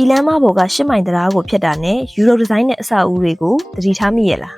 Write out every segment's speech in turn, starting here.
ပြည်လမ်းမပေါ်ကရှစ်မိုင်တရားကိုဖျက်တာနဲ့ယူရိုဒီဇိုင်းနဲ့အဆောက်အဦတွေကိုတတိထားမိရဲ့လား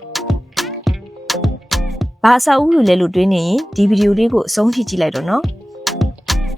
ဘာအဆောက်အဦတွေလဲလို့တွေးနေရင်ဒီဗီဒီယိုလေးကိုအဆုံးထိကြည့်လိုက်တော့နော်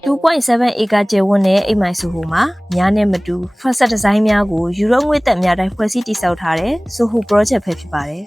2.7 acre ကျယ်ဝန်းတဲ့အိမ်မိုင်စုဟိုမှာညာနဲ့မတူ facade design များကိုယူရိုငွေသက်များတိုင်းဖွဲ့စည်းတည်ဆောက်ထားတဲ့ Soho project ပဲဖြစ်ပါတယ်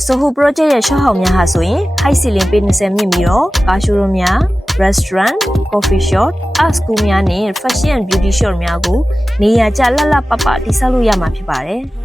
။ Soho project ရဲ့ရှော့ဟောက်များဟာဆိုရင် high ceiling ပေ20မြင့်ပြီးတော့ကားရှိုးရုံးများ restaurant, coffee shop, art school များနဲ့ fashion and beauty shop များကိုနေရာကျလှလှပပတည်ဆောက်လို့ရမှာဖြစ်ပါတယ်။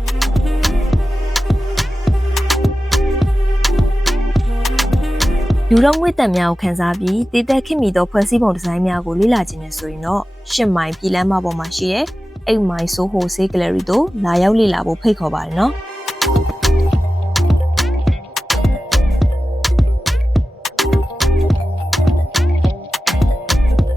ယူရောငွေတက်များကိုခန်းစားပြီးတည်သက်ခင်မီသောဖွဲ့စည်းပုံဒီဇိုင်းများကိုလေ့လာခြင်းနဲ့ဆိုရင်တော့ရှစ်မိုင်ပြည်လမ်းမပေါ်မှာရှိတဲ့အိမ်မိုင်ဆိုဟိုဆေးဂယ်လရီတို့လာရောက်လေ့လာဖို့ဖိတ်ခေါ်ပါတယ်နော်။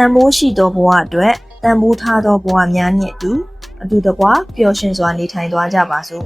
တန်မိုးရှိသောဘဝအတွက်တန်မိုးထားသောဘဝများနှင့်အတူအတူတကွပျော်ရွှင်စွာနေထိုင်သွားကြပါစို့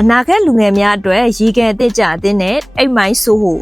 အနာဂတ်လူငယ်များအတွက်ရေကန်အသစ်ကြအသင်းနဲ့အိမ်မိုင်းဆိုးဟု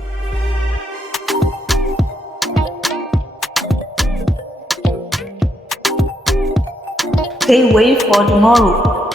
Gateway for tomorrow